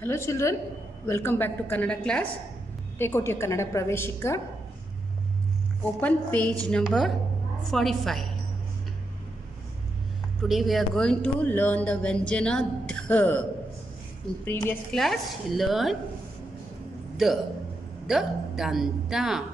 Hello children, welcome back to Kannada class. Take out your Kannada Praveshika. Open page number 45. Today we are going to learn the Vyanjana dha. In previous class you learned the, the danta,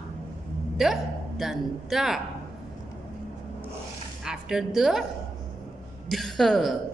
the danta. After the dha,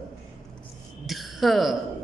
dha,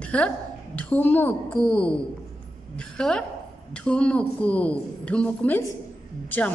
dha धुमुकु। ध, धुमुकु। धुमुकु means jump.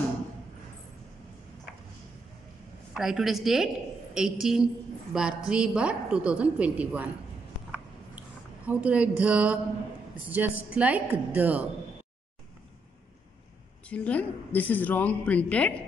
Write to date eighteen bar three bar two thousand twenty one how to write ध? It's just like the children this is wrong printed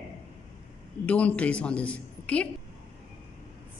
don't trace on this okay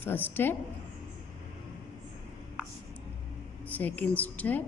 first step Second step.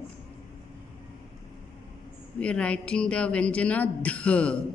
We are writing the Vyanjana the.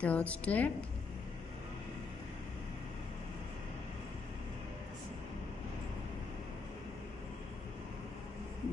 Third step.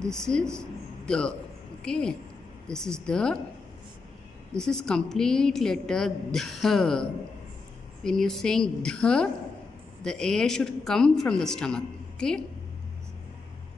this is the okay this is the this is complete letter the when you're saying the the air should come from the stomach okay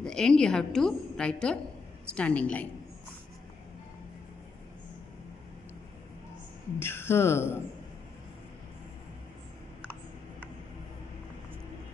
the end you have to write a standing line dh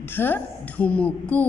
dh dhumuku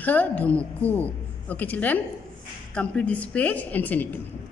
dh dhumuku okay children complete this page and send it to me